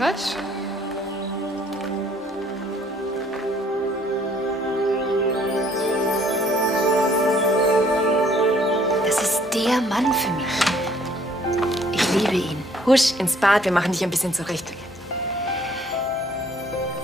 Tarasch? Das ist der Mann für mich. Ich liebe ihn. Husch, ins Bad, wir machen dich ein bisschen zurecht.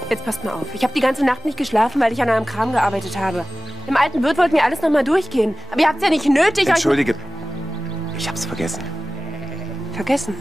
Jetzt passt mal auf. Ich habe die ganze Nacht nicht geschlafen, weil ich an einem Kram gearbeitet habe. Im alten Wirt wollten wir alles noch mal durchgehen. Aber ihr habt es ja nicht nötig. Entschuldige. Ich hab's vergessen. Vergessen.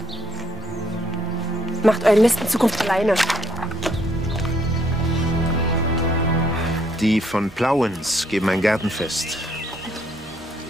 Macht euren Mist in Zukunft alleine. Die von Plauens geben ein Gartenfest.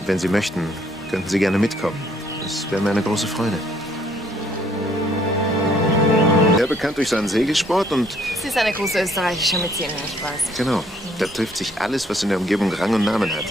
Wenn Sie möchten, könnten Sie gerne mitkommen. Das wäre mir eine große Freude. Er bekannt durch seinen Segelsport und Sie ist eine große österreichische Mäzen, ich weiß. genau, da trifft sich alles, was in der Umgebung Rang und Namen hat.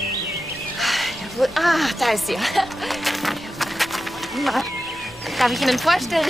Wo, ah, da ist sie. Darf ich Ihnen vorstellen?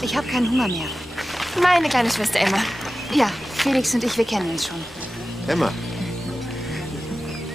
Ich habe keinen Hunger mehr. Meine kleine Schwester Emma. Ja, Felix und ich, wir kennen uns schon. Emma,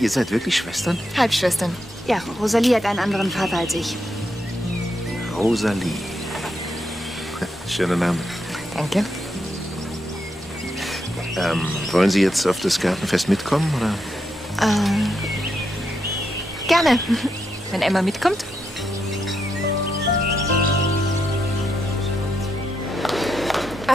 ihr seid wirklich Schwestern? Halbschwestern. Ja, Rosalie hat einen anderen Vater als ich. Rosalie. Schöner Name. Danke. Ähm, wollen Sie jetzt auf das Gartenfest mitkommen, oder? Ähm, gerne. Wenn Emma mitkommt.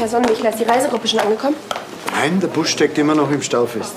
Herr Sonnenwichler, ist die Reisegruppe schon angekommen? Nein, der Bus steckt immer noch im Stau fest.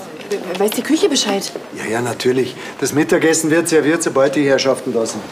Weiß die Küche Bescheid? Ja, ja, natürlich. Das Mittagessen wird serviert, sobald die Herrschaften da sind.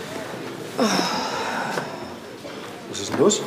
Was ist denn los?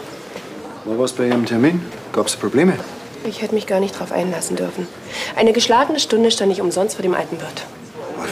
War was bei Ihrem Termin? Gab's Probleme? Ich hätte mich gar nicht drauf einlassen dürfen. Eine geschlagene Stunde stand ich umsonst vor dem alten Wirt.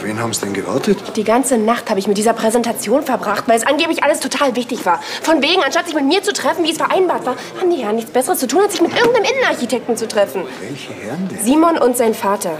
Auf wen haben Sie denn gewartet? Die ganze Nacht habe ich mit dieser Präsentation verbracht, weil es angeblich alles total wichtig war. Von wegen, anstatt sich mit mir zu treffen, wie es vereinbart war, haben die Herren nichts Besseres zu tun, als sich mit irgendeinem Innenarchitekten zu treffen. Welche Herren denn? Simon und sein Vater.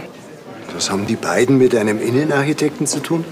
Was haben die beiden mit einem Innenarchitekten zu tun?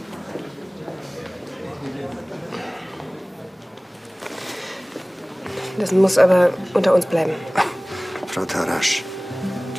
Das muss aber unter uns bleiben. Frau Tarasch,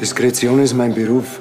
Diskretion ist mein Beruf.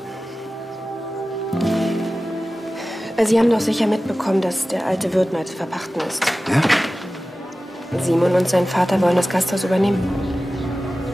Sie haben doch sicher mitbekommen, dass der alte Wirt mal zu verpachten ist. Ja? Simon und sein Vater wollen das Gasthaus übernehmen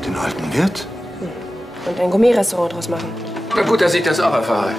Den alten Wirt? und ein Gourmet-Restaurant draus machen. Na gut, dass ich das auch erfahre.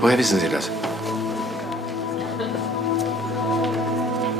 Woher wissen Sie das?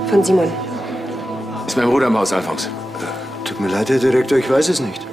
Von Simon. Ist mein Bruder im Haus, Alphons. Tut mir leid, Herr Direktor, ich weiß es nicht.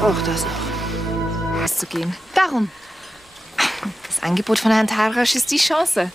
Auch das noch. Auszugehen. Warum? Das Angebot von Herrn Tarasch ist die Chance.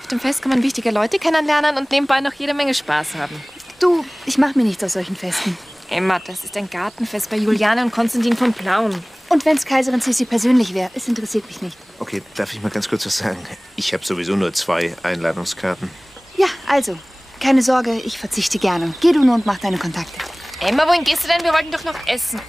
Auf dem Fest kann man wichtige Leute kennenlernen und nebenbei noch jede Menge Spaß haben. Du, ich mache mir nichts aus solchen Festen. Emma, das ist ein Gartenfest bei Juliane und Konstantin von Plauen. Und wenn's Kaiserin Sissi persönlich wäre, es interessiert mich nicht. Okay, darf ich mal ganz kurz was sagen? Ich habe sowieso nur zwei Einladungskarten. Ja, also, keine Sorge, ich verzichte gerne. Geh du nur und mach deine Kontakte. Emma, wohin gehst du denn? Wir wollten doch noch essen.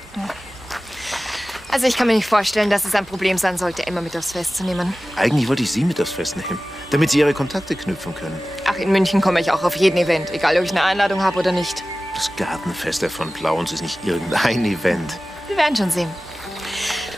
Also ich kann mir nicht vorstellen, dass es ein Problem sein sollte, Emma mit aufs Fest zu nehmen. Eigentlich wollte ich Sie mit aufs Fest nehmen, damit Sie Ihre Kontakte knüpfen können. Ach, in München komme ich auch auf jeden Event, egal ob ich eine Einladung habe oder nicht. Das Gartenfest der von Plauens ist nicht irgendein Event. Wir werden schon sehen.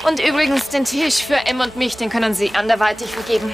Und übrigens, den Tisch für Emma und mich, den können Sie anderweitig vergeben.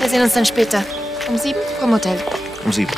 Wir sehen uns dann später. Um sieben vom Hotel. Um sieben.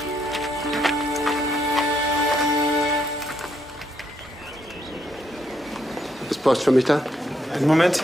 Post für mich da? Einen Moment.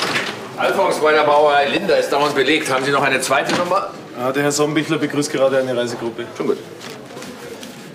Alphons, bei der Brauerei Linda ist dauernd belegt. Haben Sie noch eine zweite Nummer? Ah, der Herr Sonnenbichler begrüßt gerade eine Reisegruppe. Schon gut.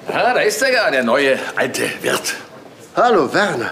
Ah, da ist er ja, der neue alte Wirt. Hallo, Werner.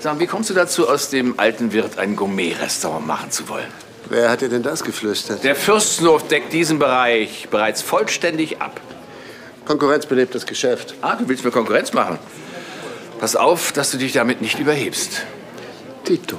Sag, wie kommst du dazu, aus dem alten Wirt ein Gourmet-Restaurant machen zu wollen? Wer hat dir denn das geflüstert? Der Fürstenhof deckt diesen Bereich bereits vollständig ab. Konkurrenz belebt das Geschäft. Ah, du willst mir Konkurrenz machen? Pass auf, dass du dich damit nicht überhebst. Tito.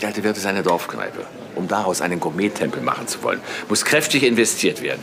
Der alte Wirt ist eine Dorfkneipe. Um daraus einen Gourmet-Tempel machen zu wollen, muss kräftig investiert werden.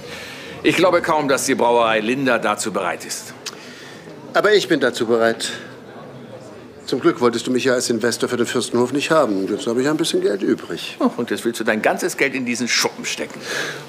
Ich glaube kaum, dass die Brauerei Linda dazu bereit ist. Aber ich bin dazu bereit. Zum Glück wolltest du mich ja als Investor für den Fürstenhof nicht haben. Jetzt habe ich ein bisschen Geld übrig. Oh, Und jetzt willst du dein ganzes Geld in diesen Schuppen stecken.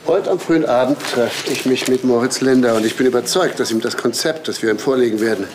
Heute am frühen Abend treffe ich mich mit Moritz Linder und ich bin überzeugt, dass ihm das Konzept, das wir ihm vorlegen werden,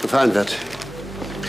gefallen wird.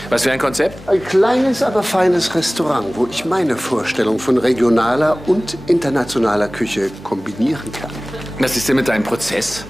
Was für ein Konzept? Ein kleines, aber feines Restaurant, wo ich meine Vorstellung von regionaler und internationaler Küche kombinieren kann. Was ist denn mit deinem Prozess?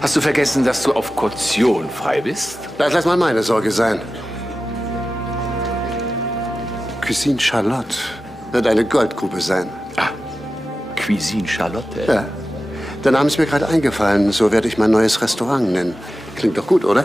Hast du vergessen, dass du auf Kaution frei bist? Lass, lass mal meine Sorge sein. Cuisine Charlotte wird eine Goldgrube sein. Ah, Cuisine Charlotte. Ja. Der Name ist mir gerade eingefallen. So werde ich mein neues Restaurant nennen. Klingt doch gut, oder?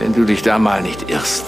Wenn du dich da mal nicht irrst.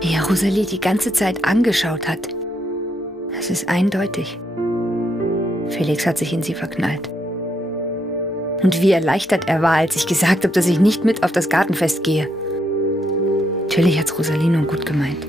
Wie er Rosalie die ganze Zeit angeschaut hat. Das ist eindeutig. Felix hat sich in sie verknallt. Und wie erleichtert er war, als ich gesagt habe, dass ich nicht mit auf das Gartenfest gehe. Natürlich hat's Rosalie nun gut gemeint.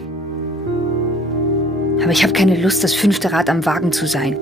Aber ich habe keine Lust, das fünfte Rad am Wagen zu sein.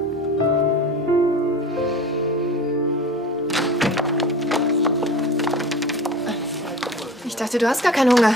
Dachte, du hast gar keinen Hunger.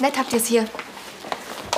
Nett habt ihr es hier.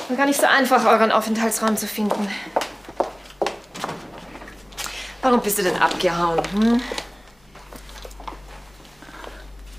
War gar nicht so einfach, euren Aufenthaltsraum zu finden. Warum bist du denn abgehauen? Hm?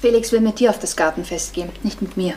Felix will mit dir auf das Gartenfest gehen, nicht mit mir.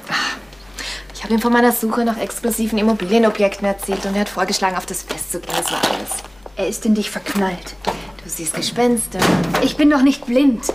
Ich habe ihm von meiner Suche nach exklusiven Immobilienobjekten erzählt und er hat vorgeschlagen, auf das Fest zu gehen. Das war alles. Er ist in dich verknallt. Du siehst Gespenster. Ich bin doch nicht blind.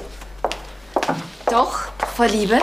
Doch, vor Liebe.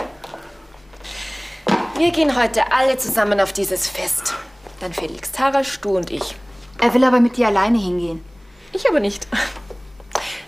Wir gehen heute alle zusammen auf dieses Fest. Dann Felix Tarasch, du und ich. Er will aber mit dir alleine hingehen. Ich aber nicht.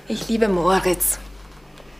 Ich liebe Moritz.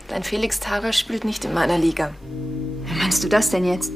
Dein Felix Tarasch spielt nicht in meiner Liga. Wie meinst du das denn jetzt?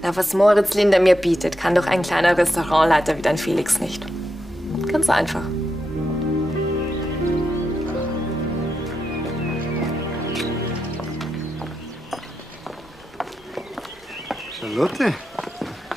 Na, was Moritz Linder mir bietet, kann doch ein kleiner Restaurantleiter wie dein Felix nicht. Ganz einfach. Charlotte?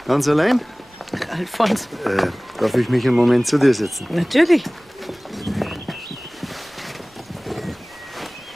Ganz allein? Alfons, Äh, darf ich mich einen Moment zu dir setzen? natürlich.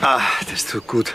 Ah, das tut gut.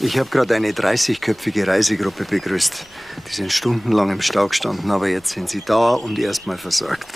Ich habe gerade eine 30-köpfige Reisegruppe begrüßt. Die sind stundenlang im Stau gestanden, aber jetzt sind sie da und erstmal versorgt.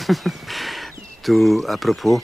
du, apropos,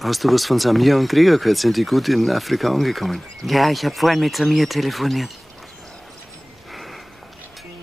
hast du was von Samir und Gregor gehört? Sind die gut in Afrika angekommen? Ja, ich habe vorhin mit Samir telefoniert.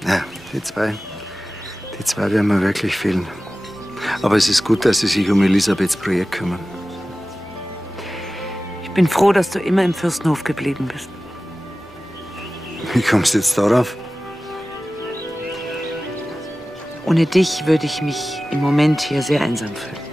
Ja, die zwei. Die zwei werden mir wirklich fehlen. Aber es ist gut, dass sie sich um Elisabeths Projekt kümmern. Ich bin froh, dass du immer im Fürstenhof geblieben bist. Wie kommst du jetzt darauf? Ohne dich würde ich mich im Moment hier sehr einsam fühlen.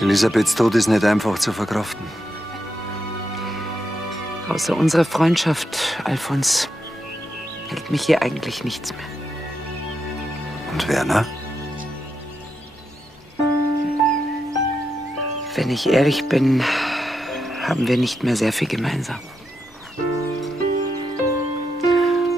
Elisabeths Tod ist nicht einfach zu verkraften. Außer unserer Freundschaft, Alfons, hält mich hier eigentlich nichts mehr. Und Werner? Wenn ich ehrlich bin, haben wir nicht mehr sehr viel gemeinsam.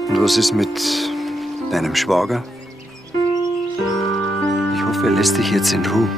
Und was ist mit deinem Schwager? Ich hoffe, er lässt dich jetzt in Ruhe.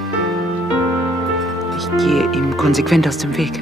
Ich gehe ihm konsequent aus dem Weg.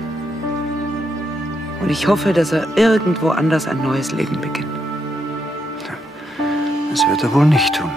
Und ich hoffe, dass er irgendwo anders ein neues Leben beginnt. Das wird er wohl nicht tun.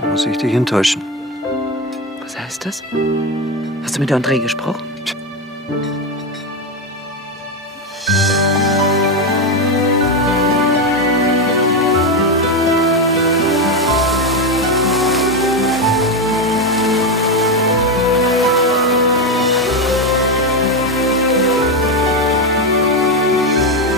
Da muss ich dich enttäuschen. Was heißt das? Hast du mit André gesprochen?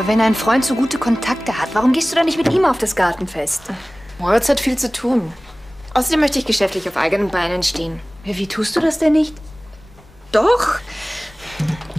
Aber wenn ein Freund so gute Kontakte hat, warum gehst du dann nicht mit ihm auf das Gartenfest? Moritz hat viel zu tun. Außerdem möchte ich geschäftlich auf eigenen Beinen stehen. Ja, Wie tust du das denn nicht? Doch.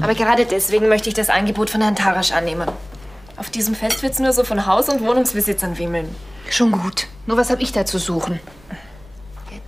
Aber gerade deswegen möchte ich das Angebot von Herrn Tarasch annehmen. Auf diesem Fest wird es nur so von Haus- und Wohnungsbesitzern wimmeln. Schon gut. Nur was habe ich da zu suchen?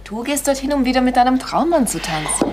Du gehst dorthin, um wieder mit deinem Traummann zu tanzen.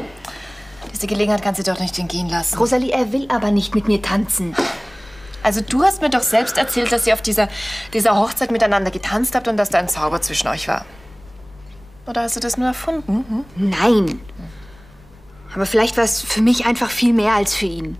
Diese Gelegenheit kannst du doch nicht entgehen lassen. Rosalie, er will aber nicht mit mir tanzen. Also du hast mir doch selbst erzählt, dass ihr auf dieser, dieser Hochzeit miteinander getanzt habt und dass da ein Zauber zwischen euch war. Oder hast du das nur erfunden? Hm? Nein. Aber vielleicht war es für mich einfach viel mehr als für ihn.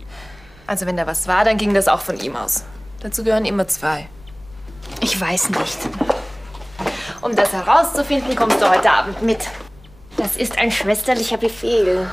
Also wenn da was war, dann ging das auch von ihm aus. Dazu gehören immer zwei. Ich weiß nicht. Um das herauszufinden, kommst du heute Abend mit. Das ist ein schwesterlicher Befehl.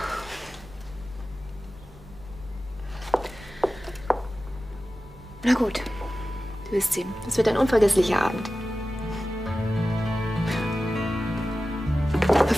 Na gut. Du wirst sehen, das wird ein unvergesslicher Abend.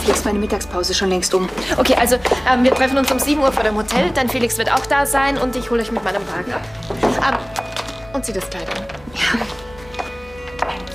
Jetzt meine Mittagspause schon längst um. Okay, also ähm, wir treffen uns um 7 Uhr vor dem Hotel. Dann Felix wird auch da sein und ich hole euch mit meinem Wagen ab. Ähm, und zieh das Kleid an.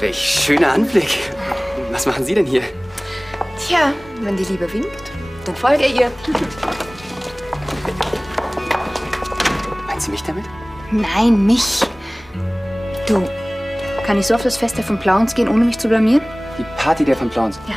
Welch schöner Anblick. Was machen Sie denn hier? Tja, wenn die Liebe winkt, dann folge ihr. Meinen Sie mich damit? Nein, mich. Du, kann ich so auf das Fest der von Plauens gehen, ohne mich zu blamieren? Die Party der von Plauens? Ja.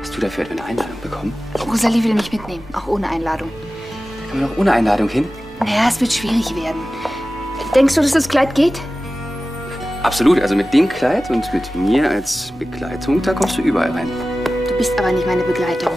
Hast du dafür etwa eine Einladung bekommen? Rosalie will mich mitnehmen, auch ohne Einladung. Da kann man doch ohne Einladung hin? Naja, es wird schwierig werden. Denkst du, dass das Kleid geht? Absolut, also mit dem Kleid und mit mir als Begleitung, da kommst du überall rein. Du bist aber nicht meine Begleitung.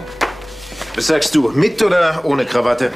Was sagst du, mit oder ohne Krawatte?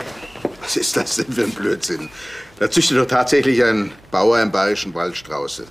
Was ist das denn für ein Blödsinn? Da züchtet doch tatsächlich ein Bauer im bayerischen Wald Strauße.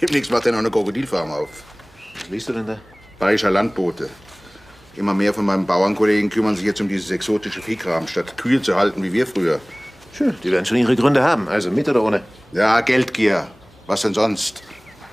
Demnächst macht er noch eine Krokodilfarm auf. Was liest du denn da? Bayerischer Landbote. Immer mehr von meinen Bauernkollegen kümmern sich jetzt um dieses exotische Viehkram, statt Kühe zu halten wie wir früher. Schön, die werden schon ihre Gründe haben. Also mit oder ohne? Ja, Geldgier. Was denn sonst?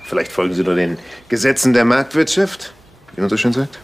Vielleicht folgen Sie doch den Gesetzen der Marktwirtschaft, wie man so schön sagt.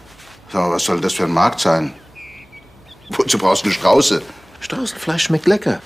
So, was soll das für ein Markt sein? Wozu brauchst du eine Strauße? Straußenfleisch schmeckt lecker.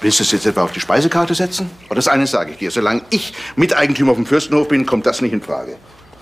Willst du es jetzt etwa auf die Speisekarte setzen? Aber das eine sage ich dir. Solange ich Miteigentümer vom Fürstenhof bin, kommt das nicht in Frage.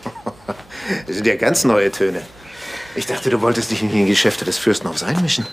Das sind ja ganz neue Töne. Ich dachte, du wolltest dich in die Geschäfte des Fürstenhofs einmischen.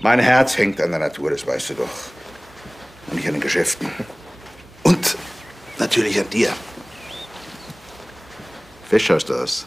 Mein Herz hängt an der Natur, das weißt du doch. Und nicht an den Geschäften. Und natürlich an dir. Fest schaust du aus.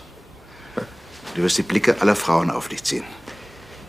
Du wirst die Blicke aller Frauen auf dich ziehen.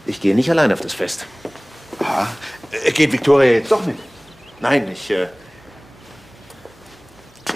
Ich gehe nicht allein auf das Fest. Aha. Äh, Geht Viktoria jetzt doch mit? Nein, ich, äh,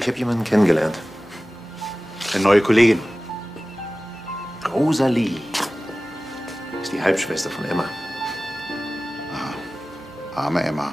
ich habe jemanden kennengelernt. Eine neue Kollegin. Rosalie. Ist die Halbschwester von Emma. Arme Emma.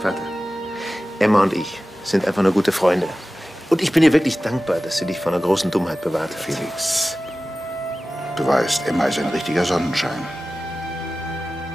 Vater, Emma und ich sind einfach nur gute Freunde. Und ich bin ihr wirklich dankbar, dass sie dich vor einer großen Dummheit bewahrt hat. Felix, du weißt, Emma ist ein richtiger Sonnenschein.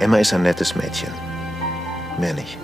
Emma ist ein nettes Mädchen. Mehr nicht.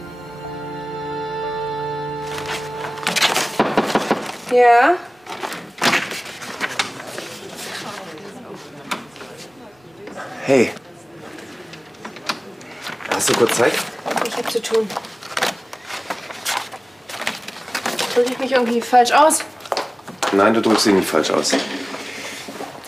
Ja? Hey. Hast du kurz Zeit? Ich hab zu tun. Drücke ich mich irgendwie falsch aus? Nein, du drückst dich nicht falsch aus.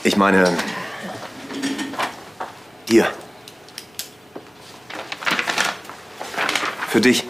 Ich meine. Hier. Für dich.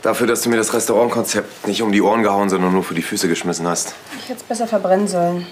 Dafür, dass du mir das Restaurantkonzept nicht um die Ohren gehauen, sondern nur für die Füße geschmissen hast. Ich hätte es besser verbrennen sollen.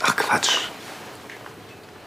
Ach Quatsch.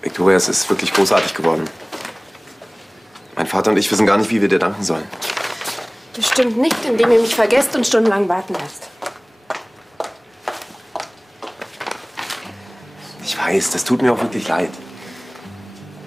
Victoria, es ist wirklich großartig geworden. Mein Vater und ich wissen gar nicht, wie wir dir danken sollen. Bestimmt nicht, indem ihr mich vergesst und stundenlang warten lasst. Ich weiß, das tut mir auch wirklich leid.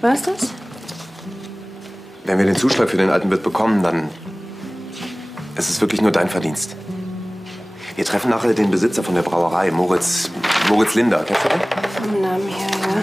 War's das? Wenn wir den Zuschlag für den alten Wirt bekommen, dann ist es wirklich nur dein Verdienst. Wir treffen nachher den Besitzer von der Brauerei, Moritz, Moritz Linder. Kennst du den? Vom Namen her, ja.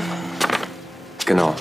Genau.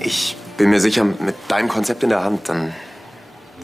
Ich bin mir sicher, mit deinem Konzept in der Hand, dann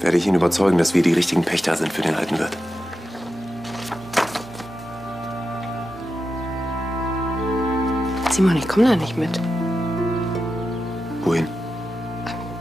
werde ich ihn überzeugen, dass wir die richtigen Pächter sind für den alten Wirt. Simon, ich komme da nicht mit. Wohin?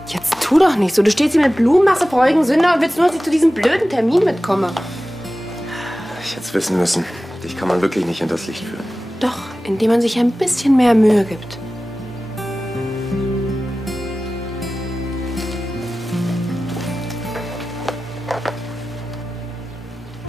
Jetzt tu doch nicht so. Du stehst hier mit Blumen, machst auf Eugen Sünder und willst nur, dass ich zu diesem blöden Termin mitkomme. Ich hätte es wissen müssen. Dich kann man wirklich nicht hinters Licht führen. Doch, indem man sich ein bisschen mehr Mühe gibt.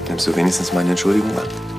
Nimmst du wenigstens meine Entschuldigung an?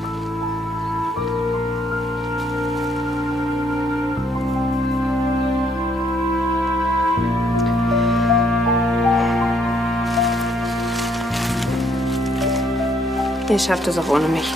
Ihr schafft es auch ohne mich.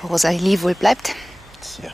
Wo Rosalie wohl bleibt? Tja.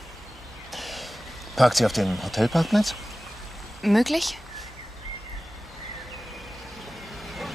Parkt sie auf dem Hotelparkplatz? Möglich?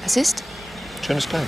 Was ist? Schönes Kleid.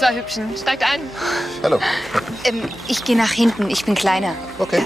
Zwei Hübschen. Steigt ein. Hallo. Ähm, ich gehe nach hinten. Ich bin kleiner. Okay.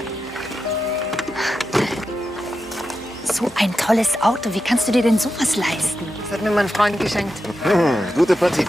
So ein tolles Auto. Wie kannst du dir denn sowas leisten? Das hat mir mein Freund geschenkt. Hm, gute Partie.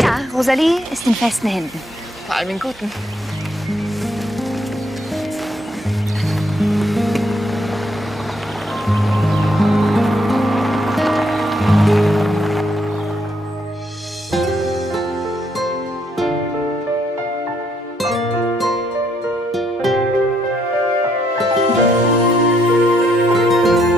Ja, Rosalie ist in festen Händen. Vor allem in guten.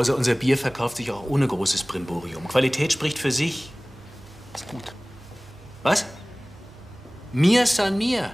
Hauser, unser Bier verkauft sich auch ohne großes Brimborium. Qualität spricht für sich. Ist gut. Was? Mir san mir.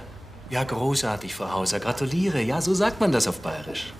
Ja, großartig, Frau Hauser. Gratuliere. Ja, so sagt man das auf Bayerisch.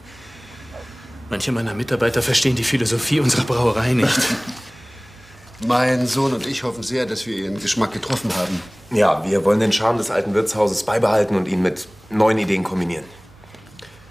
Manche meiner Mitarbeiter verstehen die Philosophie unserer Brauerei nicht. Mein Sohn und ich hoffen sehr, dass wir Ihren Geschmack getroffen haben. Ja, wir wollen den Charme des alten Wirtshauses beibehalten und ihn mit neuen Ideen kombinieren.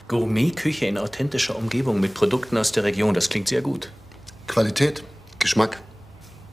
Gourmetküche in authentischer Umgebung mit Produkten aus der Region, das klingt sehr gut. Qualität, Geschmack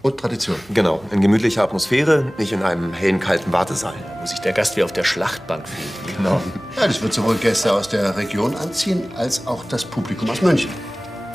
und Tradition. Genau, in gemütlicher Atmosphäre, nicht in einem hellen, kalten Wartesaal. Wo sich der Gast wie auf der Schlachtbank fühlt. Genau. Ja, das wird sowohl Gäste aus der Region anziehen, als auch das Publikum aus München.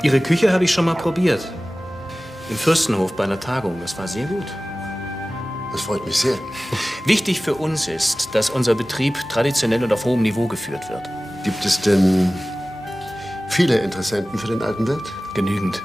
Ihre Küche habe ich schon mal probiert. Im Fürstenhof bei einer Tagung. Das war sehr gut. Das freut mich sehr. Wichtig für uns ist, dass unser Betrieb traditionell und auf hohem Niveau geführt wird. Gibt es denn viele Interessenten für den alten Wirt? Genügend.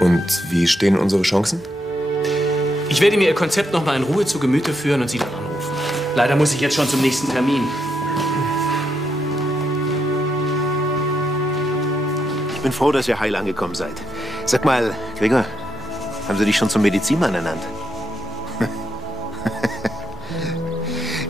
Und wie stehen unsere Chancen? Ich werde mir Ihr Konzept noch mal in Ruhe zu Gemüte führen und Sie dann anrufen. Leider muss ich jetzt schon zum nächsten Termin. Ich bin froh, dass ihr heil angekommen seid. Sag mal, Gregor, haben sie dich schon zum Medizinmann ernannt?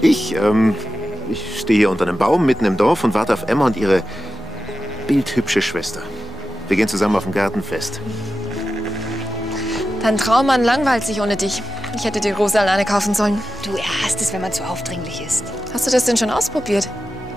ich, ähm, ich stehe hier unter einem Baum mitten im Dorf und warte auf Emma und ihre bildhübsche Schwester. Wir gehen zusammen auf ein Gartenfest. Dein Traummann langweilt sich ohne dich. Ich hätte dir Rose alleine kaufen sollen. Du, er hasst es, wenn man zu aufdringlich ist. Hast du das denn schon ausprobiert?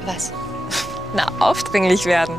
Was? Na, aufdringlich werden.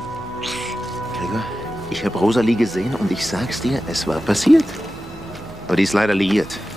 Gregor, ich habe Rosalie gesehen und ich sag's dir, es war passiert. Aber die ist leider liiert.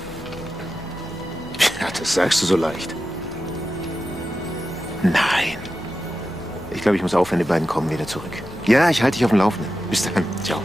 Ja, das sagst du so leicht. Nein. Ich glaube, ich muss aufhören, die beiden kommen wieder zurück. Ja, ich halte dich auf dem Laufenden. Bis dann. Ciao.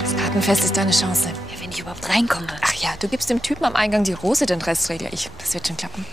Das Gartenfest ist deine Chance. Ja, wenn ich überhaupt reinkomme. Ach ja, du gibst dem Typen am Eingang die Rose, den Rest ja ich. Das wird schon klappen.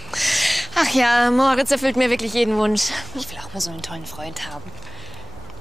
Ach ja, Moritz erfüllt mir wirklich jeden Wunsch. Ich will auch mal so einen tollen Freund haben.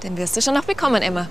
Den wirst du schon noch bekommen, Emma.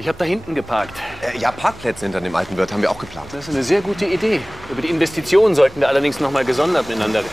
Ich habe da hinten geparkt. Äh, ja, Parkplätze hinter dem alten Wirt haben wir auch geplant. Das ist eine sehr gute Idee. Über die Investitionen sollten wir allerdings noch mal gesondert miteinander reden.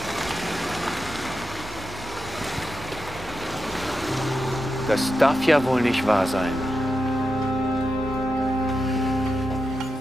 Das darf ja wohl nicht wahr sein.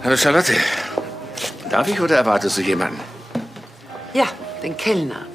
Hallo Charlotte. Darf ich oder erwartest du jemanden? Ja, den Kellner.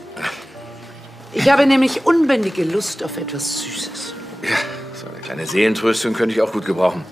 Ich habe nämlich unbändige Lust auf etwas Süßes. Ja, so eine kleine Seelentröstung könnte ich auch gut gebrauchen.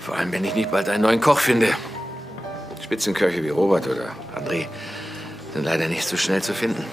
Vor allem, wenn ich nicht bald einen neuen Koch finde. Spitzenköche wie Robert oder André sind leider nicht so schnell zu finden.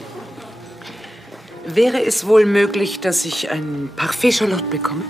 Wäre es wohl möglich, dass ich ein Parfait Charlotte bekomme?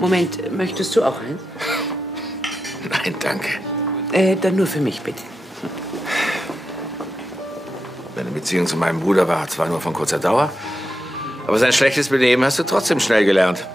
Moment, möchtest du auch eins? Nein, danke. Äh, dann nur für mich, bitte. Deine Beziehung zu meinem Bruder war zwar nur von kurzer Dauer, aber sein schlechtes Benehmen hast du trotzdem schnell gelernt.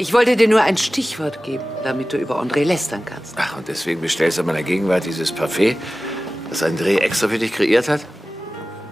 Ich wollte dir nur ein Stichwort geben, damit du über André lästern kannst. Ach, und deswegen bestellst du in meiner Gegenwart dieses Parfait, das André extra für dich kreiert hat?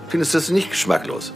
Findest du das nicht geschmacklos?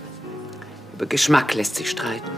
Über Geschmack lässt sich streiten.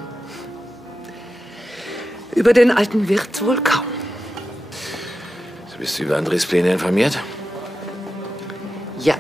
Über den alten Wirt wohl kaum. Du bist über Andres Pläne informiert? Ja,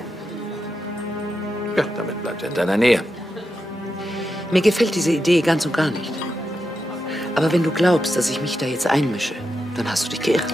Ja, damit bleibt er in deiner Nähe. mir gefällt diese Idee ganz und gar nicht. Aber wenn du glaubst, dass ich mich da jetzt einmische, dann hast du dich geirrt.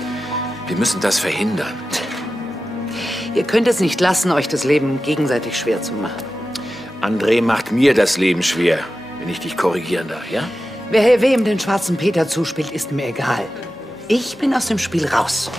Wir müssen das verhindern. Ihr könnt es nicht lassen, euch das Leben gegenseitig schwer zu machen. André macht mir das Leben schwer, wenn ich dich korrigieren darf, ja? Wer wem den schwarzen Peter zuspielt, ist mir egal. Ich bin aus dem Spiel raus.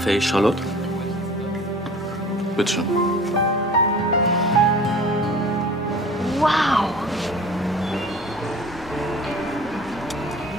Kaffee, Charlotte? Bitte schön. Wow.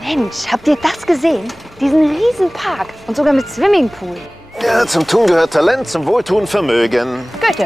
Mensch, habt ihr das gesehen? Diesen riesen Park und sogar mit Swimmingpool. Ja, zum Tun gehört Talent, zum Wohltun Vermögen. Goethe.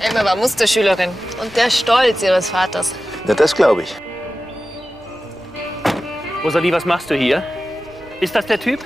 Emma war Musterschülerin und der Stolz ihres Vaters. Ja, das glaube ich. Rosalie, was machst du hier? Ist das der Typ?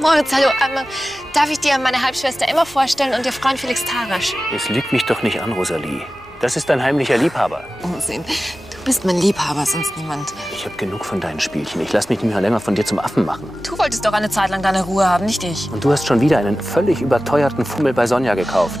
Moritz, hallo. Ähm, darf ich dir meine Halbschwester Emma vorstellen und ihr Freund Felix Tarasch? Es lügt mich doch nicht an, Rosalie. Das ist dein heimlicher Liebhaber. Unsinn. Du bist mein Liebhaber, sonst niemand. Ich habe genug von deinen Spielchen. Ich lass mich nicht mehr länger von dir zum Affen machen. Du wolltest doch eine Zeit lang deine Ruhe haben, nicht ich. Und du hast schon wieder einen völlig überteuerten Fummel bei Sonja gekauft.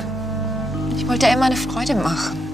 Ich wollte Emma eine Freude machen.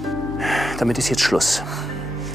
Damit ist jetzt Schluss.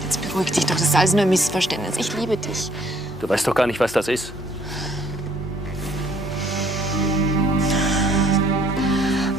Jetzt beruhig dich doch, das ist alles nur ein Missverständnis. Ich liebe dich. Du weißt doch gar nicht, was das ist.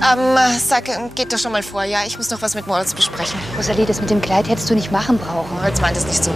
Ähm, sag, geht doch schon mal vor, ja? Ich muss noch was mit Moritz besprechen. Rosalie, das mit dem Kleid hättest du nicht machen brauchen. Moritz meint es nicht so.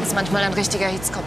Ist manchmal ein richtiger Hitzkopf.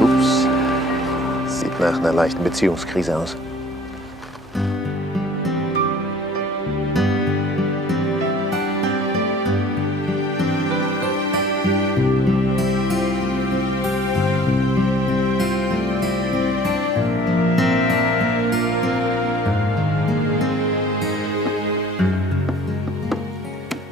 Ups. Sieht nach einer leichten Beziehungskrise aus.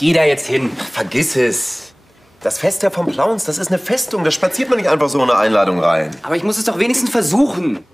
Gehe da jetzt hin. Vergiss es. Das Fest der Plauns, das ist eine Festung. Da spaziert man nicht einfach so ohne Einladung rein. Aber ich muss es doch wenigstens versuchen.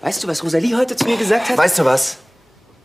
Weißt du, was Rosalie heute zu mir gesagt hat? Weißt du was?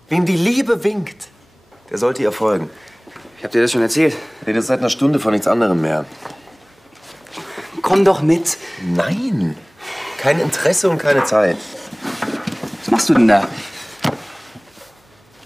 Wem die Liebe winkt, der sollte ihr folgen. Ich hab dir das schon erzählt. Redet seit einer Stunde von nichts anderem mehr. Komm doch mit. Nein. Kein Interesse und keine Zeit. Was machst du denn da?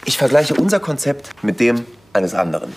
Ich vergleiche unser Konzept mit dem eines anderen.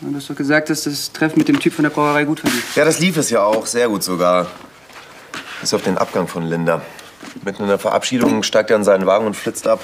Du hast doch gesagt, dass das Treffen mit dem Typ von der Brauerei gut verlief. Ja, das lief es ja auch. Sehr gut sogar. Bis auf den Abgang von Linda. Mitten in der Verabschiedung steigt er in seinen Wagen und flitzt ab.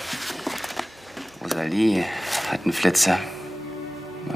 Rosalie hat einen Flitzer.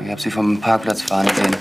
Ich hab sie vom Parkplatz fahren sehen.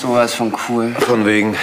Sowas von cool. Von wegen.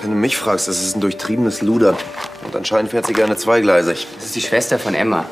Wenn du mich fragst, das ist ein durchtriebenes Luder. Und anscheinend fährt sie gerne zweigleisig. Das ist die Schwester von Emma.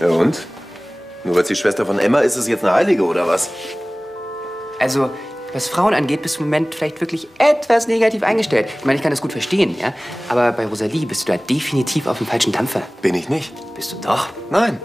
Ja und? Nur weil es die Schwester von Emma ist, ist es jetzt eine Heilige oder was? Also, was Frauen angeht, bist du im Moment vielleicht wirklich etwas negativ eingestellt. Ich meine, ich kann das gut verstehen, ja? Aber bei Rosalie bist du da definitiv auf dem falschen Dampfer. Bin ich nicht. Bist du doch? Nein.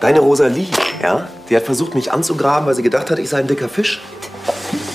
Deine Rosalie, ja? Die hat versucht, mich anzugraben, weil sie gedacht hat, ich sei ein dicker Fisch.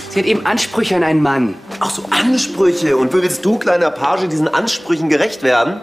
Sie hat eben Ansprüche an einen Mann. Ach so, Ansprüche. Und willst du, kleiner Page, diesen Ansprüchen gerecht werden?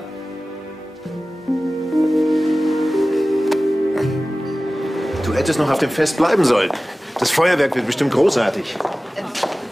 Hättest noch auf dem Fest bleiben sollen. Das Feuerwerk wird bestimmt großartig.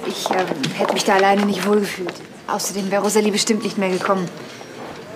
Ich ähm, hätte mich da alleine nicht wohlgefühlt. Außerdem wäre Rosalie bestimmt nicht mehr gekommen.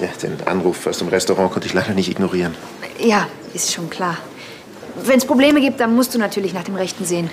Ja, den Anruf aus dem Restaurant konnte ich leider nicht ignorieren. Ja, ist schon klar. Wenn es Probleme gibt, dann musst du natürlich nach dem Rechten sehen.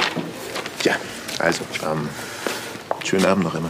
Tja, also, ähm, schönen Abend noch immer.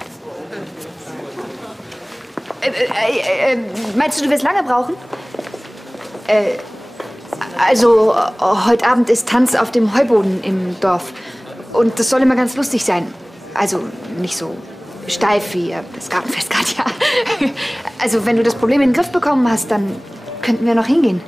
Äh, äh, äh, meinst du, du wirst lange brauchen? Äh, also, äh, heute Abend ist Tanz auf dem Heuboden im Dorf. Und das soll immer ganz lustig sein. Also, nicht so steif wie äh, das Gartenfest gerade, ja. Also, wenn du das Problem in den Griff bekommen hast, dann könnten wir noch hingehen.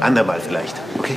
Andermal vielleicht. Okay.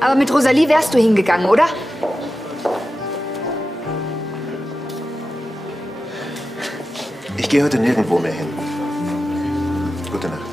Aber mit Rosalie wärst du hingegangen, oder? Ich gehe heute nirgendwo mehr hin. Gute Nacht.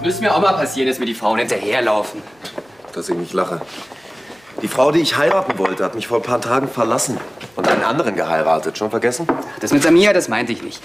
Das müsste mir auch mal passieren, dass mir die Frauen hinterherlaufen. Dass ich nicht lache. Die Frau, die ich heiraten wollte, hat mich vor ein paar Tagen verlassen. Und einen anderen geheiratet. Schon vergessen? Das mit Samia, das meinte ich nicht.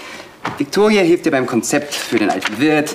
Victoria hilft dir beim Konzept für den alten Wirt.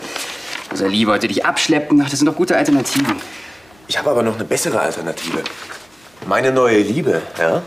Rosalie wollte dich abschleppen. Das sind doch gute Alternativen. Ich habe aber noch eine bessere Alternative. Meine neue Liebe, ja?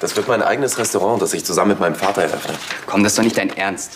Das wird mein eigenes Restaurant, das ich zusammen mit meinem Vater eröffne. Komm, das ist doch nicht dein Ernst.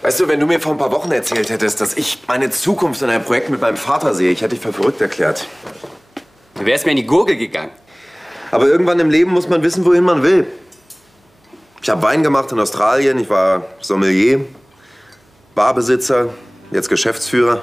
Weißt du, wenn du mir vor ein paar Wochen erzählt hättest, dass ich meine Zukunft in einem Projekt mit meinem Vater sehe, ich hätte dich für verrückt erklärt. Du wärst mir in die Gurgel gegangen. Aber irgendwann im Leben muss man wissen, wohin man will. Ich habe Wein gemacht in Australien, ich war Sommelier, Barbesitzer, jetzt Geschäftsführer.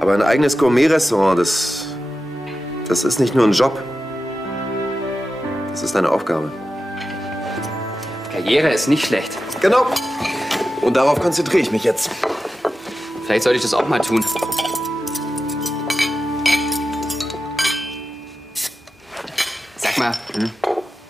Aber ein eigenes Gourmet-Restaurant, das, das ist nicht nur ein Job. Das ist eine Aufgabe. Karriere ist nicht schlecht. Genau. Und darauf konzentriere ich mich jetzt. Vielleicht sollte ich das auch mal tun. Sag mal,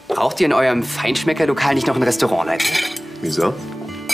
braucht ihr in eurem Feinschmeckerlokal nicht noch ein Restaurantleiter? Wieso?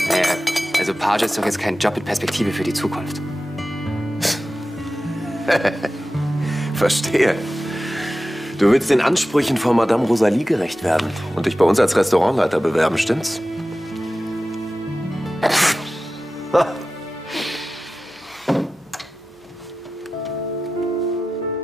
Naja, also Page ist doch jetzt kein Job mit Perspektive für die Zukunft. Verstehe. Du willst den Ansprüchen von Madame Rosalie gerecht werden und dich bei uns als Restaurantleiter bewerben, stimmt's?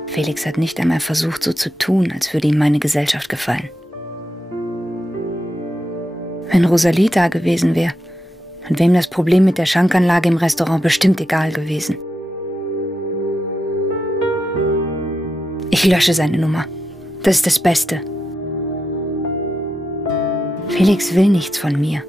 Felix hat nicht einmal versucht, so zu tun, als würde ihm meine Gesellschaft gefallen. Wenn Rosalie da gewesen wäre, dann wäre ihm das Problem mit der Schankanlage im Restaurant bestimmt egal gewesen. Ich lösche seine Nummer. Das ist das Beste. Felix will nichts von mir.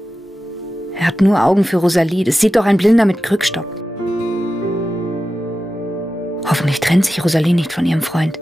Er hat nur Augen für Rosalie. Das sieht doch ein Blinder mit Krückstock. Hoffentlich trennt sich Rosalie nicht von ihrem Freund.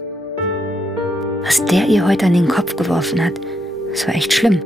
Was der ihr heute an den Kopf geworfen hat, das war echt schlimm.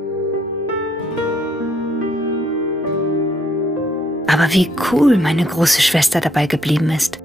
Aber wie cool meine große Schwester dabei geblieben ist.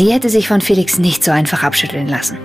Sie hätte sich von Felix nicht so einfach abschütteln lassen.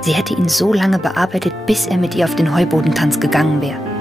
Sie hätte ihn so lange bearbeitet, bis er mit ihr auf den Heubodentanz gegangen wäre.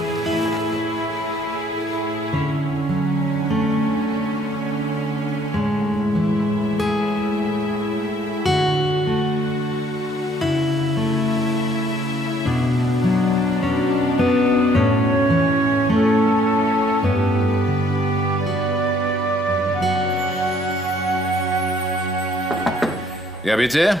Bitte?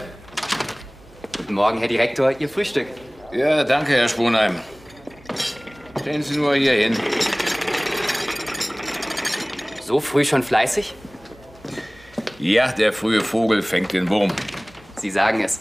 Guten Morgen, Herr Direktor. Ihr Frühstück. Ja, danke, Herr Sponheim. Stellen Sie nur hier hin. So früh schon fleißig? Ja, der frühe Vogel fängt den Wurm. Sie sagen es.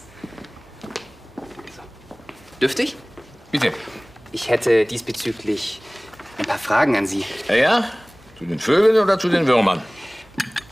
So. Dürfte ich? Bitte. Ich hätte diesbezüglich ein paar Fragen an Sie. Ja, ja? Zu den Vögeln oder zu den Würmern?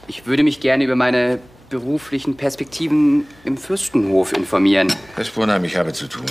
Ich würde mich gerne über meine beruflichen Perspektiven im Fürstenhof informieren. Herr Sponheim, ich habe zu tun.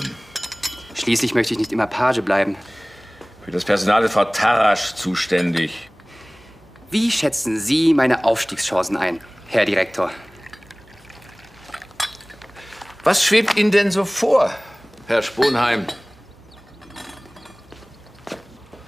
Schließlich möchte ich nicht immer Page bleiben. Für das Personal ist Frau Tarasch zuständig. Wie schätzen Sie meine Aufstiegschancen ein, Herr Direktor? Was schwebt Ihnen denn so vor, Herr Sponheim?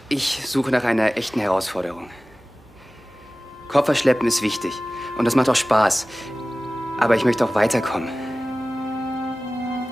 Ich suche nach einer echten Herausforderung. Kofferschleppen ist wichtig und das macht auch Spaß. Aber ich möchte auch weiterkommen.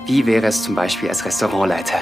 Wie wäre es zum Beispiel als Restaurantleiter?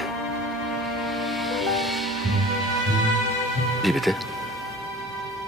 Wie bitte?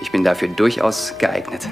Ich bin dafür durchaus geeignet.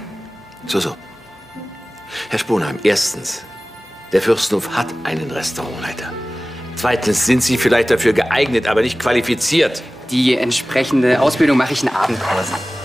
So, so. Herr Sponheim, erstens, der Fürstenhof hat einen Restaurantleiter. Zweitens sind Sie vielleicht dafür geeignet, aber nicht qualifiziert. Die entsprechende Ausbildung mache ich in Abendkursen.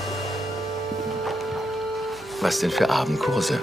Was denn für Abendkurse?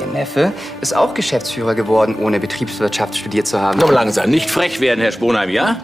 Ihr Neffe ist auch Geschäftsführer geworden, ohne Betriebswirtschaft studiert zu haben. Komm langsam, nicht frech werden, Herr Sponheim, ja?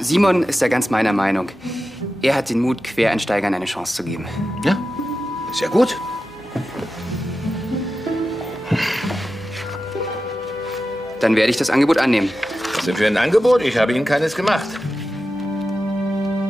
Simon ist da ganz meiner Meinung. Er hat den Mut, Quereinsteigern eine Chance zu geben. Ja, ist ja gut. Dann werde ich das Angebot annehmen. Was denn für ein Angebot? Ich habe Ihnen keines gemacht.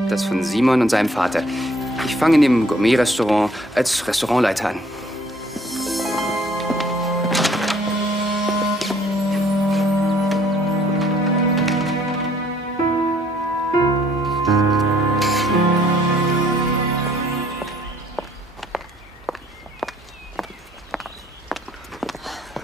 das von Simon und seinem Vater. Ich fange in dem Gourmet-Restaurant als Restaurantleiter an.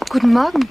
Guten Morgen.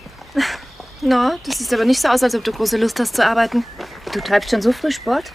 Na, das sieht aber nicht so aus, als ob du große Lust hast zu arbeiten. Du treibst schon so früh Sport?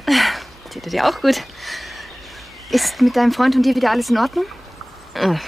Täte dir auch gut. Ist mit deinem Freund und dir wieder alles in Ordnung?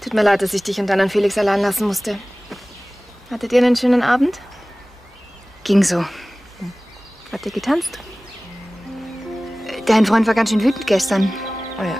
Tut mir leid, dass ich dich und dann an Felix allein lassen musste. Hattet ihr einen schönen Abend? Ging so. Habt ihr getanzt? Dein Freund war ganz schön wütend gestern. Oh ja.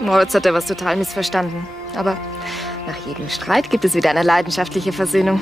Moritz hat da was total missverstanden. Aber nach jedem Streit gibt es wieder eine leidenschaftliche Versöhnung.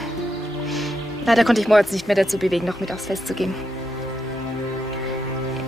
Leider konnte ich Moritz nicht mehr dazu bewegen, noch mit aufs Fest zu gehen.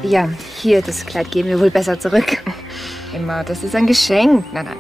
Ja, hier, das Kleid geben wir wohl besser zurück. Immer, das ist ein Geschenk. Nein, nein.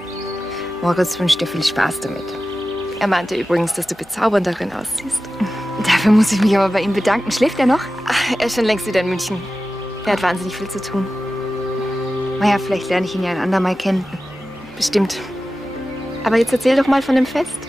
Moritz wünscht dir viel Spaß damit. Er meinte übrigens, dass du bezaubernd darin aussiehst. Dafür muss ich mich aber bei ihm bedanken. Schläft er noch? Ach, er ist schon längst wieder in München. Er hat wahnsinnig viel zu tun. Naja, vielleicht lerne ich ihn ja ein andermal kennen. Bestimmt. Aber jetzt erzähl doch mal von dem Fest.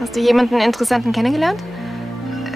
Hast du jemanden Interessanten kennengelernt?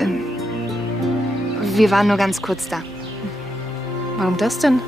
Ähm, wir waren nur ganz kurz da. Warum das denn?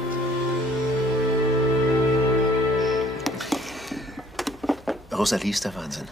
Rosalie ist der Wahnsinn.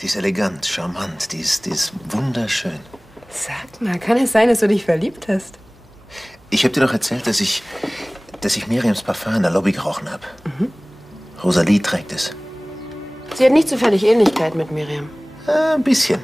Die ist elegant, charmant, die ist, die ist wunderschön. Sag mal, kann es sein, dass du dich verliebt hast? Ich habe dir doch erzählt, dass ich, dass ich Miriams Parfum in der Lobby gerochen habe. Rosalie trägt es. Sie hat nicht zufällig Ähnlichkeit mit Miriam. Äh, ein bisschen.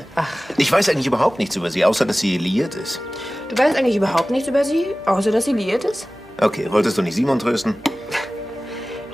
Ich weiß eigentlich überhaupt nichts über sie, außer dass sie liiert ist. Du weißt eigentlich überhaupt nichts über sie, außer dass sie liiert ist? Okay, wolltest du nicht Simon trösten?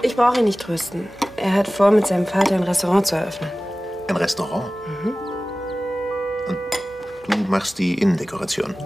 Ich brauche ihn nicht trösten. Er hat vor, mit seinem Vater ein Restaurant zu eröffnen. Ein Restaurant? Und du machst die Innendekoration.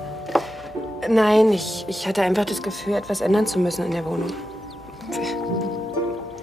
Nein, ich, ich hatte einfach das Gefühl, etwas ändern zu müssen in der Wohnung.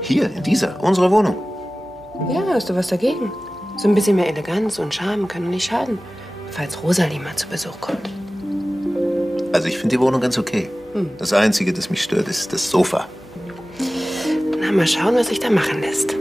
Hier, in dieser, unsere Wohnung. Ja, hast du was dagegen? So ein bisschen mehr Eleganz und Charme können nicht schaden, falls Rosalie mal zu Besuch kommt. Also ich finde die Wohnung ganz okay. Das Einzige, das mich stört, ist das Sofa. Na, mal schauen, was sich da machen lässt.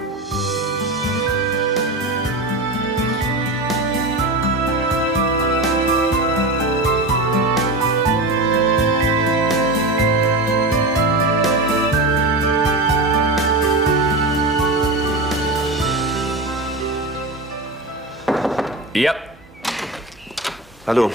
Hallo.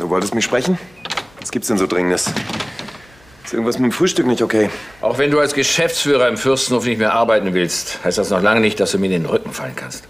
Du wolltest mich sprechen? Was gibt's denn so Dringendes? Ist irgendwas mit dem Frühstück nicht okay? Auch wenn du als Geschäftsführer im Fürstenhof nicht mehr arbeiten willst, heißt das noch lange nicht, dass du mir in den Rücken fallen kannst.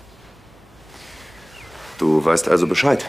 Du weißt also Bescheid.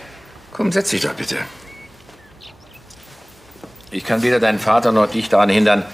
Komm, setz dich doch bitte. Ich kann weder deinen Vater noch dich daran hindern,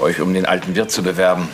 euch um den alten Wirt zu bewerben.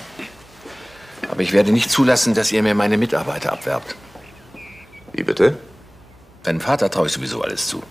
Aber ich werde nicht zulassen, dass ihr mir meine Mitarbeiter abwerbt. Wie bitte? Deinem Vater traue ich sowieso alles zu.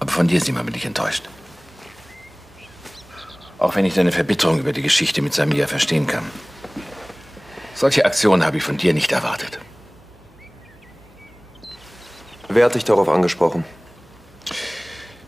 Aber von dir, Simon, bin ich enttäuscht. Auch wenn ich deine Verbitterung über die Geschichte mit Samia verstehen kann. Solche Aktionen habe ich von dir nicht erwartet. Wer hat dich darauf angesprochen?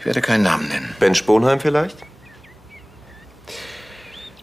Ich werde keinen Namen nennen. Ben Sponheim vielleicht?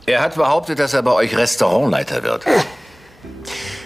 Er hat behauptet, dass er bei euch Restaurantleiter wird.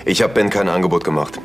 Ich habe Ben kein Angebot gemacht.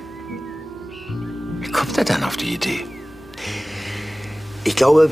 Wie kommt er dann auf die Idee? Ich glaube,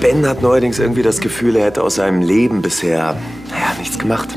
Ben hat neuerdings irgendwie das Gefühl, er hätte aus seinem Leben bisher, naja, nichts gemacht.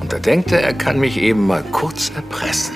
Und da denkt er, er kann mich eben mal kurz erpressen.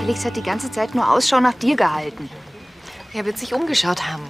Felix hat die ganze Zeit nur Ausschau nach dir gehalten. Er wird sich umgeschaut haben.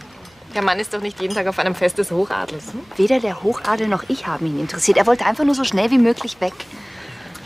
Der Mann ist doch nicht jeden Tag auf einem Fest des Hochadels. Hm? Weder der Hochadel noch ich haben ihn interessiert. Er wollte einfach nur so schnell wie möglich weg.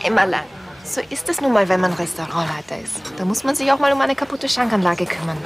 Immer lang. So ist es nun mal, wenn man Restaurantleiter ist. Da muss man sich auch mal um eine kaputte Schankanlage kümmern.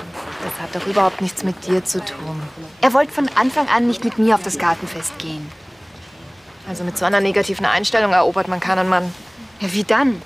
Das hat doch überhaupt nichts mit dir zu tun. Er wollte von Anfang an nicht mit mir auf das Gartenfest gehen. Also mit so einer negativen Einstellung erobert man keinen Mann. Ja, wie dann?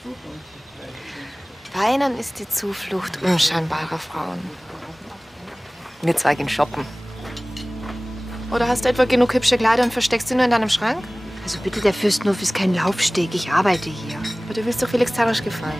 Weinen ist die Zuflucht unscheinbarer Frauen. Wir zwei gehen shoppen. Oder hast du etwa genug hübsche Kleider und versteckst sie nur in deinem Schrank? Also bitte, der Fürstenhof ist kein Laufsteg. Ich arbeite hier. Aber du willst doch Felix Tarasch gefallen.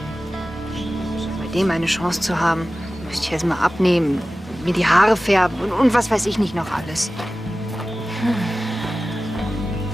Bei dem eine Chance zu haben, Müsste ich erst mal abnehmen, mir die Haare färben und, und was weiß ich nicht noch alles.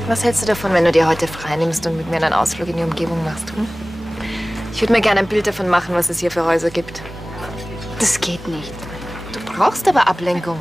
Was hältst du davon, wenn du dir heute frei nimmst und mit mir einen Ausflug in die Umgebung machst? Hm? Ich würde mir gerne ein Bild davon machen, was es hier für Häuser gibt. Das geht nicht. Du brauchst aber Ablenkung.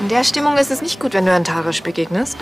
In der Stimmung ist es nicht gut, wenn du Antarisch begegnest.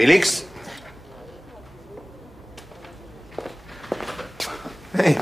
Felix? Hey,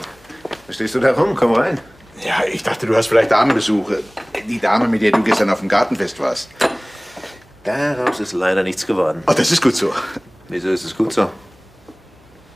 was stehst du da rum? Komm rein. Ja, ich dachte, du hast vielleicht Damenbesuche. Die Dame, mit der du gestern auf dem Gartenfest warst. Daraus ist leider nichts geworden. Oh, das ist gut so. Wieso ist es gut so?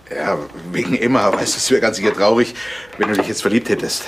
Ja, wegen Emma. Weißt du, es wäre ganz sicher traurig, wenn du dich jetzt verliebt hättest.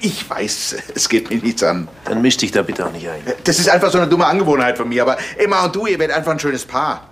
Ich weiß, es geht mich nichts an. Dann misch dich da bitte auch nicht ein. Das ist einfach so eine dumme Angewohnheit von mir. Aber Emma und du, ihr werdet einfach ein schönes Paar.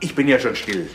Ich bin ja schon still.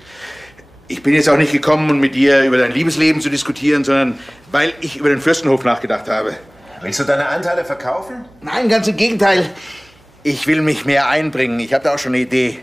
Ich bin jetzt auch nicht gekommen, um mit dir über dein Liebesleben zu diskutieren, sondern weil ich über den Fürstenhof nachgedacht habe. Willst du deine Anteile verkaufen? Nein, ganz im Gegenteil. Ich will mich mehr einbringen. Ich habe da auch schon eine Idee.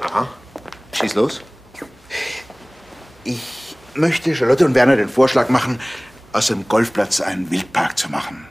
Aha. Schieß los. Ich möchte Charlotte und Werner den Vorschlag machen, aus dem Golfplatz einen Wildpark zu machen.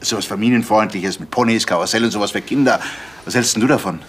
So was Familienfreundliches mit Ponys, Karussell und sowas für Kinder. Was hältst denn du davon?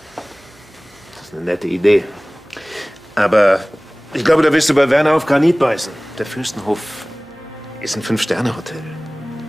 Das ist eine nette Idee. Aber ich glaube, da wirst du bei Werner auf Granit beißen. Der Fürstenhof ist ein Fünf-Sterne-Hotel.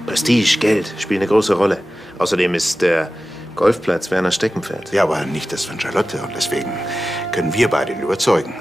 Prestige, Geld spielen eine große Rolle. Außerdem ist der Golfplatz Werner Steckenpferd. Ja, aber nicht das von Charlotte. Und deswegen können wir beide ihn überzeugen.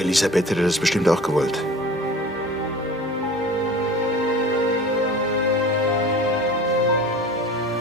Elisabeth hätte das bestimmt auch gewollt.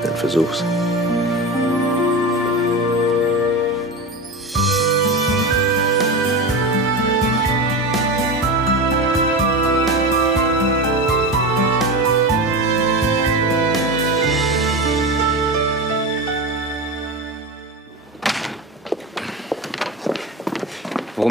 Dann versuch's.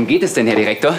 Geht es denn, Herr Direktor?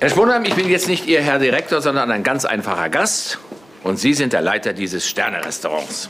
Herr Sponheim, ich bin jetzt nicht Ihr Herr Direktor, sondern ein ganz einfacher Gast. Und Sie sind der Leiter dieses Sterne-Restaurants.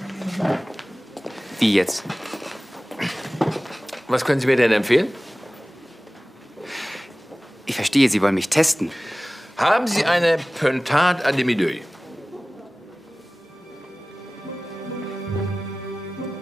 Wie jetzt? Was können Sie mir denn empfehlen? Ich verstehe, Sie wollen mich testen. Haben Sie eine Pöntat à demi-deux?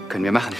Können wir machen.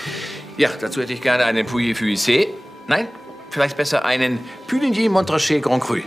Ja, dazu hätte ich gerne einen Pouilly Fuissé. Nein, vielleicht besser einen Puligny Montrachet Grand Cru.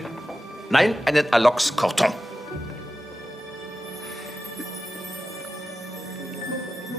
Nein, einen Alox Corton.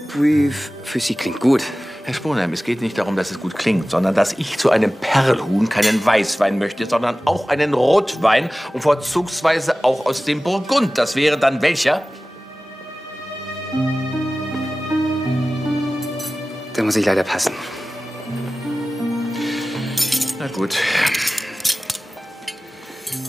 Puis für Sie klingt gut. Herr Sponheim, es geht nicht darum, dass es gut klingt, sondern dass ich zu einem Perlhuhn keinen Weißwein möchte, sondern auch einen Rotwein und vorzugsweise auch aus dem Burgund. Das wäre dann welcher? Da muss ich leider passen. Na gut.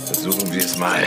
Versuchen wir es mal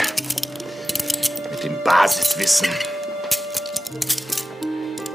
mit dem Basiswissen.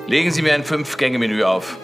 Legen Sie mir ein Fünf-Gänge-Menü auf.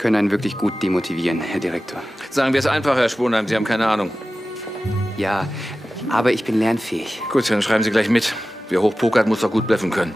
Können einen wirklich gut demotivieren, Herr Direktor. Sagen wir es einfach, Herr Sponheim, Sie haben keine Ahnung. Ja, aber ich bin lernfähig. Gut, dann schreiben Sie gleich mit. Wer hochpokert, muss doch gut bluffen können.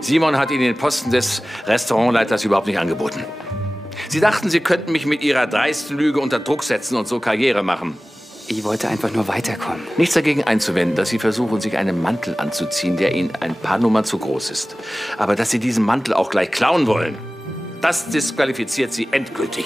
Simon hat Ihnen den Posten des Restaurantleiters überhaupt nicht angeboten. Sie dachten, Sie könnten mich mit Ihrer dreisten Lüge unter Druck setzen und so Karriere machen. Ich wollte einfach nur weiterkommen. Nichts dagegen einzuwenden, dass Sie versuchen, sich einen Mantel anzuziehen, der Ihnen ein paar Nummern zu groß ist. Aber dass Sie diesen Mantel auch gleich klauen wollen, das disqualifiziert Sie endgültig.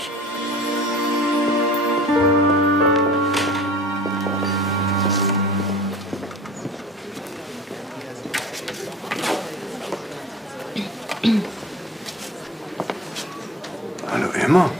Hallo Emma.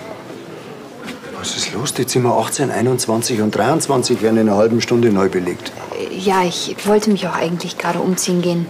Was ist los? Die Zimmer 18, 21 und 23 werden in einer halben Stunde neu belegt. Ja, ich wollte mich auch eigentlich gerade umziehen gehen.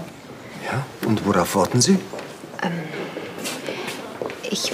Ja? Und worauf warten Sie?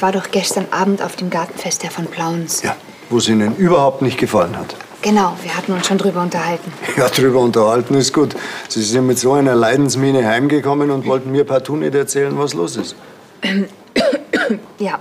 Ich war doch gestern Abend auf dem Gartenfest der von Plauens. Ja. Wo es Ihnen überhaupt nicht gefallen hat. Genau, wir hatten uns schon drüber unterhalten. Ja, drüber unterhalten ist gut. Sie sind mit so einer Leidensmiene heimgekommen und wollten mir partout nicht erzählen, was los ist. Ja,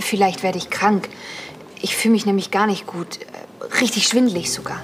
vielleicht werde ich krank. Ich fühle mich nämlich gar nicht gut. Richtig schwindelig sogar.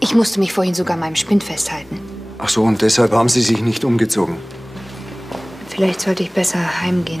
Ich musste mich vorhin sogar an meinem Spind festhalten. Ach so, und deshalb haben Sie sich nicht umgezogen. Vielleicht sollte ich besser heimgehen.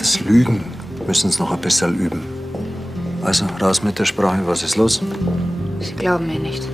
Das Lügen müssen Sie noch ein bisschen üben. Also, raus mit der Sprache. Was ist los? Sie glauben mir nicht.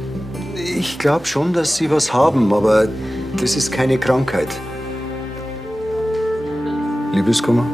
Ich glaube schon, dass Sie was haben, aber das ist keine Krankheit. Liebeskummer?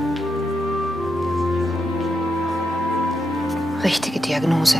Richtige Diagnose.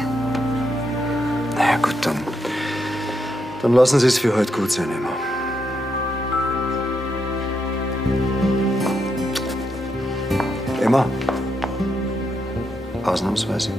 Na ja, gut, dann. Dann lassen Sie es für heute gut sein, Emma. Emma? Ausnahmsweise.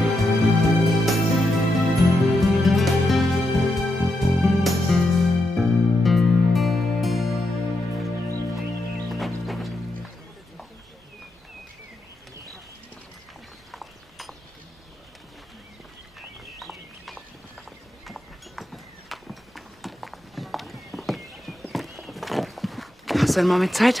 Du einen Moment Zeit?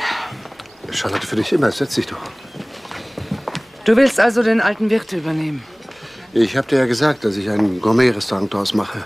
Charlotte, für dich immer. Setz dich doch. Du willst also den alten Wirt übernehmen. Ich habe dir ja gesagt, dass ich ein Gourmet-Restaurant draus mache.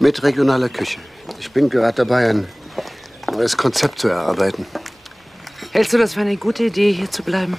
Mit regionaler Küche. Ich bin gerade dabei, ein neues Konzept zu erarbeiten. Hältst du das für eine gute Idee, hier zu bleiben?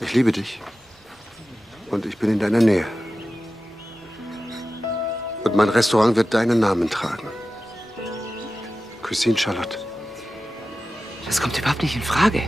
Ich liebe dich. Und ich bin in deiner Nähe. Und mein Restaurant wird deinen Namen tragen. Cuisine Charlotte. Das kommt überhaupt nicht in Frage.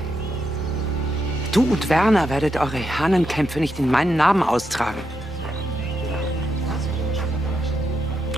Du und Werner werdet eure Hahnenkämpfe nicht in meinen Namen austragen.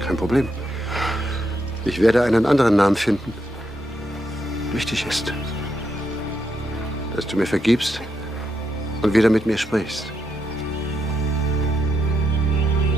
Kein Problem. Ich werde einen anderen Namen finden. Wichtig ist, dass du mir vergibst und wieder mit mir sprichst.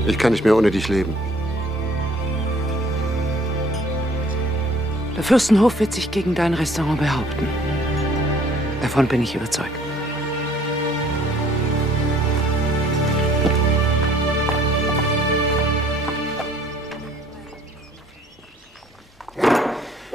Ich kann nicht mehr ohne dich leben. Der Fürstenhof wird sich gegen dein Restaurant behaupten. Davon bin ich überzeugt.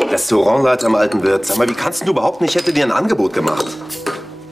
Restaurantleiter am alten Wirt. Sag mal, wie kannst du überhaupt nicht? Ich hätte dir ein Angebot gemacht.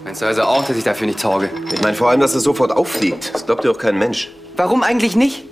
Meinst du also auch, dass ich dafür nicht tauge? Ich meine vor allem, dass es sofort auffliegt. Das glaubt dir auch kein Mensch. Warum eigentlich nicht?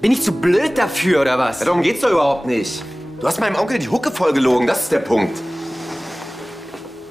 Bin ich zu blöd dafür, oder was? Ja, darum geht's doch überhaupt nicht. Du hast meinem Onkel die Hucke vollgelogen, das ist der Punkt.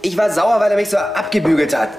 Ich war sauer, weil er mich so abgebügelt hat.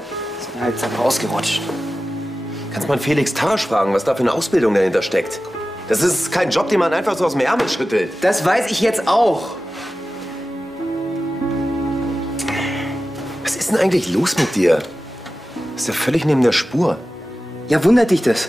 Ist mir halt dann rausgerutscht. Kannst mal Felix Tarasch fragen, was da für eine Ausbildung dahinter steckt. Das ist kein Job, den man einfach so aus dem Ärmel schüttelt. Das weiß ich jetzt auch. Was ist denn eigentlich los mit dir? Ist ja völlig neben der Spur. Ja, wundert dich das?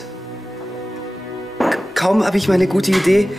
Kaum habe ich meine gute Idee,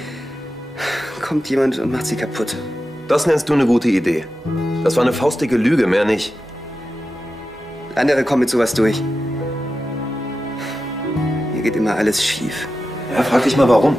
kommt jemand und macht sie kaputt. Das nennst du eine gute Idee. Das war eine faustdicke Lüge, mehr nicht. Andere kommen mit sowas durch. Hier geht immer alles schief. Ja, frag dich mal warum.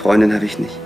Freundin habe ich nicht.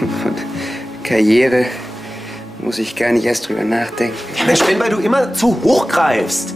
Und Karriere muss ich gar nicht erst drüber nachdenken. Ja, Mensch, Ben, weil du immer zu hoch greifst.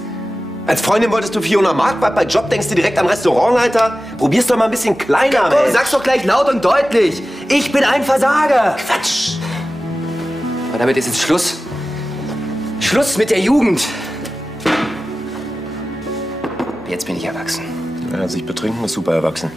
Als Freundin wolltest du 400 Mark, bei Job denkst du direkt an Restaurantleiter. Probier's doch mal ein bisschen kleiner, Komm, Mensch. sag's doch gleich laut und deutlich. Ich bin ein Versager. Quatsch. Aber damit ist jetzt Schluss. Schluss mit der Jugend. Jetzt bin ich erwachsen. Ja, sich betrinken ist super erwachsen.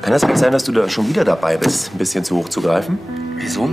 Kann das eigentlich sein, dass du da schon wieder dabei bist, ein bisschen zu hoch zu greifen? Wieso?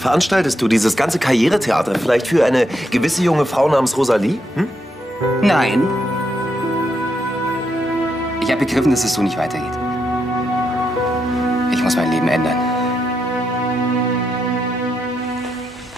Veranstaltest du dieses ganze Karrieretheater vielleicht für eine gewisse junge Frau namens Rosalie? Hm? Nein. Ich habe begriffen, dass es so nicht weitergeht. Ich muss mein Leben ändern.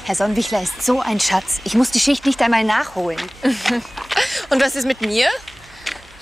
Herr Sonnenwichler ist so ein Schatz. Ich muss die Schicht nicht einmal nachholen. Und was ist mit mir?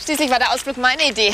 Schließlich war der Ausflug meine Idee.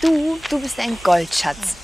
Du, du bist ein Goldschatz.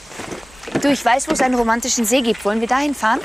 Du, ich weiß, wo es einen romantischen See gibt. Wollen wir dahin fahren?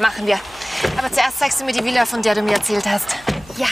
Machen wir. Aber zuerst zeigst du mir die Villa, von der du mir erzählt hast. Ja.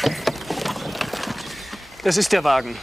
Das ist der Wagen.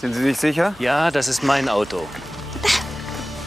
Sind Sie sich sicher? Ja, das ist mein Auto.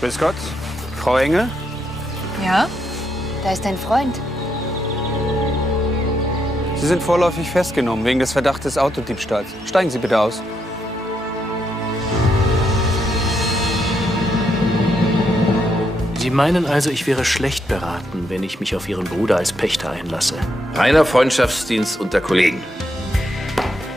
Grüß Gott. Frau Engel? Ja? Da ist dein Freund. Sie sind vorläufig festgenommen wegen des Verdachtes Autodiebstahls. Steigen Sie bitte aus. Sie meinen also, ich wäre schlecht beraten, wenn ich mich auf Ihren Bruder als Pächter einlasse. Reiner Freundschaftsdienst unter Kollegen.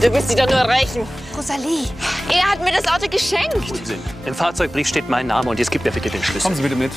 Du willst sie doch nur rächen. Rosalie. Er hat mir das Auto geschenkt. Unsinn. Im Fahrzeugbrief steht mein Name und jetzt gib mir bitte den Schlüssel. Kommen Sie bitte mit.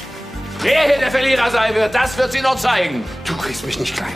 Wer hier der Verlierer sein wird, das wird sie noch zeigen. Du kriegst mich nicht klein.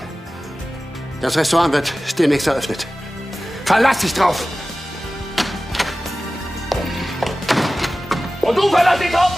Das Restaurant wird demnächst eröffnet. Verlass dich drauf! Und du verlass dich drauf,